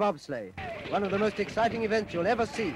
bobsleigh, one of the most exciting events you'll ever see.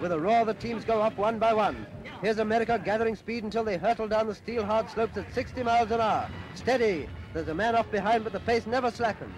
With a roar, the teams go up one by one. Here's America gathering speed until they hurtle down the steel-hard slopes at 60 miles an hour. Steady! There's a man off behind, but the pace never slackens.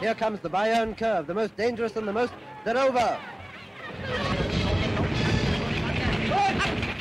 Here comes the Bayern curve, the most dangerous and the most... They're over!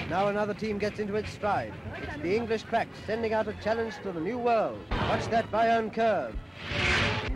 Now another team gets into its stride. It's the English cracks sending out a challenge to the new world. Watch that Bayern curve.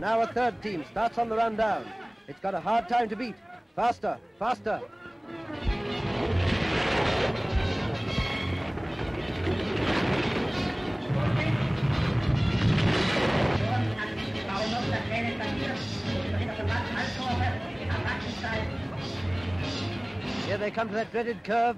Now a third team starts on the run down. It's got a hard time to beat. Faster, faster. Here they come to that dreaded curve.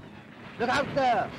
Look out there!